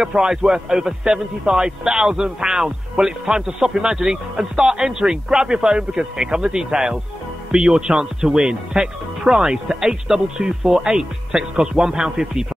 a prize worth over £75,000. Well, it's time to stop imagining and start entering. Grab your phone because here come the details. For your chance to win, text PRIZE to H2248. Text costs £1.50.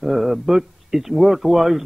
Uh, but it's worthwhile.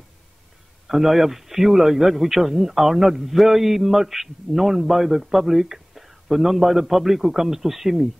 And I have few like that which are, are not very much known by the public, but known by the public who comes to see me.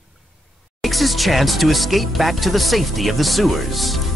Takes his chance to escape back to the safety of the sewers.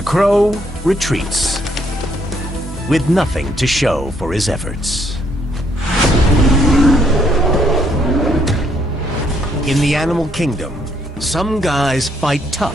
The crow retreats with nothing to show for his efforts. In the animal kingdom, some guys fight tough.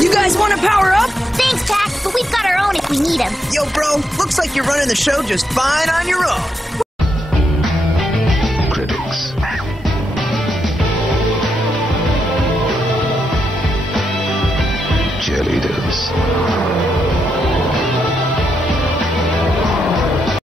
You guys want to power up? Thanks, Pac, but we've got our own if we need them. Yo, bro, looks like you're running the show just fine on your own.